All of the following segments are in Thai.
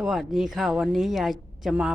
สวัสดีค่ะวันนี้ยายจะมา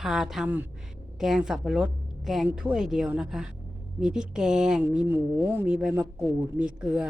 พาทำแกงสับปะรดแกงถ้วยเดียวนะคะ มีพริกแกง มีหมู มีใบมะกรูด มีเกลือ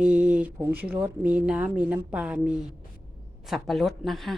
มีผงชูรส มีน้ำมีน้ำปลา มีสับปะรดนะคะ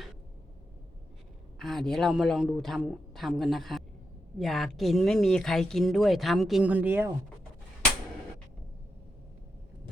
อ่า เดี๋ยวเรามาลองดูทำทำกันนะคะ อยากกินไม่มีใครกินด้วยทำกินคนเดียว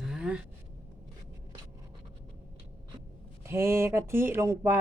นะ เทกะทิลงไป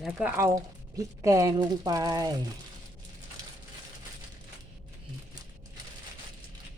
แล้วก็เอาพริกแกงลงไป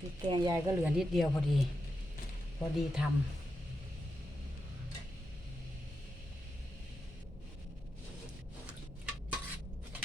พริกแกงยายก็เหลือนิดเดียวพอดี พอดีทำ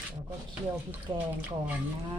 เราก็เคี่ยวพริกแกงก่อนนะ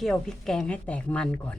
เคี่ยวพริกแกงให้แตกมันก่อน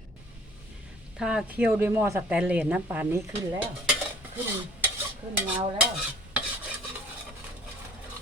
ถ้าเคี่ยวด้วยหม้อสแตนเลสน้ำป่านนี้ขึ้นแล้ว ขึ้นขึ้นเงาแล้ว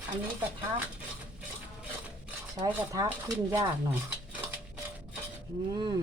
อันนี้กระทะใช้กระทะขึ้นยากหน่อย อืม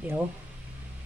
เดี๋ยว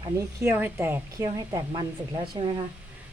อันนี้เคี่ยวให้แตก เคี่ยวให้แตกมันเสร็จแล้วใช่ไหมคะ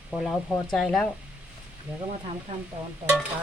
พอเราพอใจแล้ว เดี๋ยวก็มาทำขั้นตอนต่อไป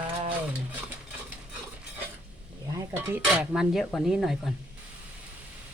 เดี๋ยวให้กะทิแตกมันเยอะกว่านี้หน่อยก่อน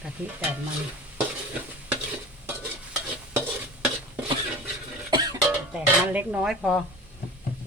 กะทิแตกมัน แตกมันเล็กน้อยพอ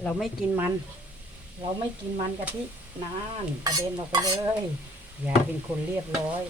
เราไม่กินมัน เราไม่กินมันกะทินานกระเด็นออกไปเลย อย่าเป็นคนเรียบร้อย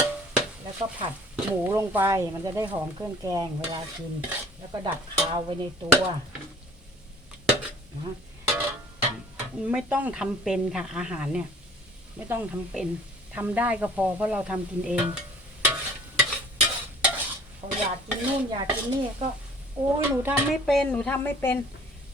แล้วก็ผัดหมูลงไป มันจะได้หอมเครื่องแกงเวลากิน แล้วก็ดับคาวไว้ในตัวนะ ไม่ต้องทำเป็นค่ะ อาหารเนี่ย ไม่ต้องทำเป็นทำได้ก็พอเพราะเราทำกินเองเขาอยากกินนู่นอยากกินนี่ก็ โอ้ยหนูทำไม่เป็นหนูทำไม่เป็น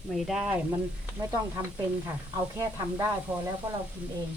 ไม่ได้มันไม่ต้องทำเป็นค่ะ เอาแค่ทำได้พอแล้วเพราะเรากินเอง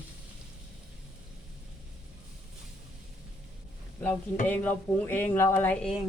เรากินเองเราปรุงเองเราอะไรเอง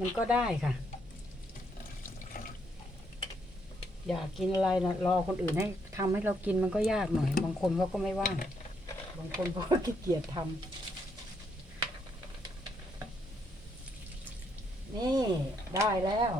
มันก็ได้ค่ะ อยากกินอะไรนะรอคนอื่นให้ทำให้เรากินมันก็ยากหน่อย บางคนเขาก็ไม่ว่าง บางคนเขาก็ขี้เกียจทำนี่ได้แล้ว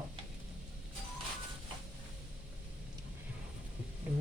ดู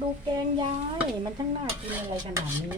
ดูแกงยาย มันทั้งน่ากินอะไรขนาดนี้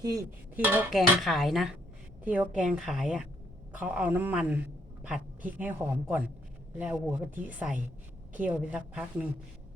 ที่ที่เขาแกงขายนะ ที่เขาแกงขายอะเขาเอาน้ำมัน ผัดพริกให้หอมก่อน แล้วหัวกะทิใส่เคี่ยวไปสักพักหนึ่ง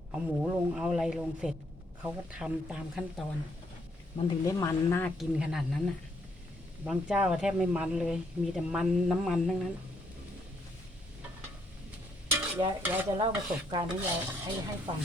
เอาหมูลงเอาอะไรลงเสร็จเขาก็ทำตามขั้นตอน มันถึงได้มันน่ากินขนาดนั้นน่ะ บางเจ้าแทบไม่มันเลย มีแต่มันน้ำมันทั้งนั้นยายยายจะเล่าประสบการณ์ให้ยายให้ให้ฟัง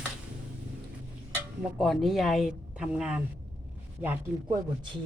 เมื่อก่อนนี้ยายทำงาน อยากกินกล้วยบดชี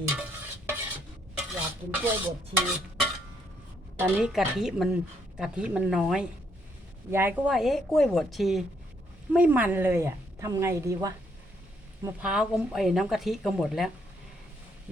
อยากกินกล้วยบดชี ตอนนี้กะทิมันกะทิมันน้อย ยายก็ว่า เอ๊ะกล้วยบวชชี ไม่มันเลยอะ่ะทำไงดีวะมะพร้าวก็ไอ้น้ำกะทิก็หมดแล้ว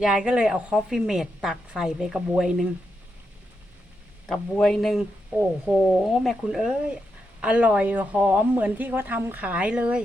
ยายก็เลยเอาคอฟฟี่เมดตักใส่ไปกระบวยหนึ่งกระบวยหนึ่งโอ้โห แม่คุณเอ้ย อร่อยหอมเหมือนที่เขาทำขายเลย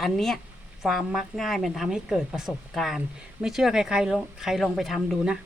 อันเนี้ยฟาร์มมักง่ายมันทำให้เกิดประสบการณ์ ไม่เชื่อใครๆลองใครลองไปทำดูนะ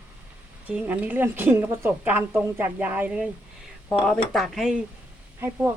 จริง อันนี้เรื่องจริงกับประสบการณ์ตรงจากยายเลย พอเอาไปตักให้ให้พวก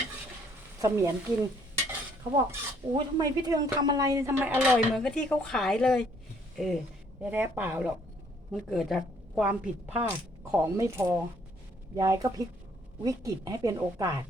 เสมียนกิน เขาบอกอุ้ทำไมพี่เทืองทำอะไรทำไมอร่อยเหมือนกับที่เขาขายเลย เออแท้ๆเปล่าหรอก มันเกิดจากความผิดพลาดของไม่พอ ยายก็พลิกวิกฤตให้เป็นโอกาส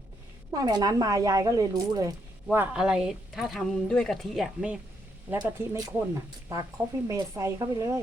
ตั้งแต่นั้นมายายก็เลยรู้เลย ว่าอะไรถ้าทำด้วยกะทิอะไม่ แล้วกะทิไม่ข้นอะตักคอฟฟี่เมดใส่เข้าไปเลย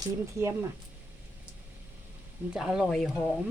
ครีมเทียมอะ มันจะอร่อยหอม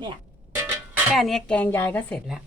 เนี่ย แค่นี้แกงยายก็เสร็จแล้ว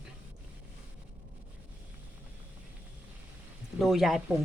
ดูยายปรุง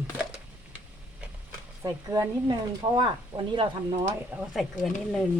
ใส่เกลือนิดนึง เพราะว่าวันนี้เราทำน้อย เราก็ใส่เกลือนิดนึง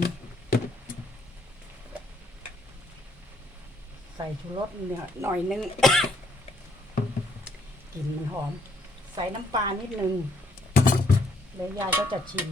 ใส่ชูรสเนี่ยหน่อยนึงกลิ่นมันหอม ใส่น้ำปลานิดนึงแล้วยายก็จะชิม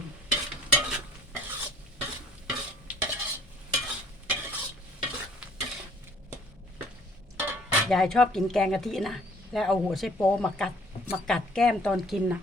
ยายชอบกินแกงกะทินะ แล้วเอาหัวไชโป๊มากัดมากัดแก้มตอนกินนะ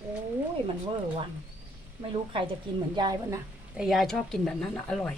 โอ้ยมันเวอร์วัง ไม่รู้ใครจะกินเหมือนยายป่ะนะ แต่ยายชอบกินแบบนั้นนะอร่อย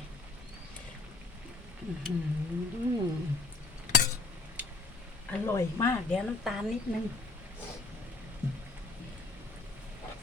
อร่อยมาก เดี๋ยวน้ำตาลนิดนึง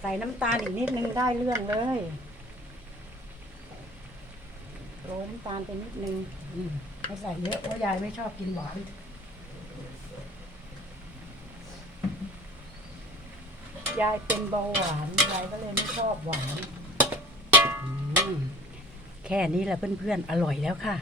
ใส่น้ำตาลอีกนิดนึงได้เรื่องเลยโรยน้ำตาลไปนิดนึงไม่ใส่เยอะเพราะยายไม่ชอบกินหวาน ยายเป็นเบาหวานยายก็เลยไม่ชอบหวานอืมแค่นี้แหละเพื่อนๆ อร่อยแล้วค่ะ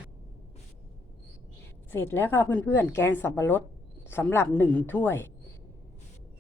เสร็จแล้วค่ะเพื่อนๆ แกงสับปะรดสำหรับหนึ่งถ้วย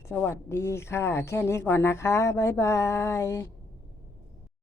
สวัสดีค่ะ แค่นี้ก่อนนะคะ บ๊ายบาย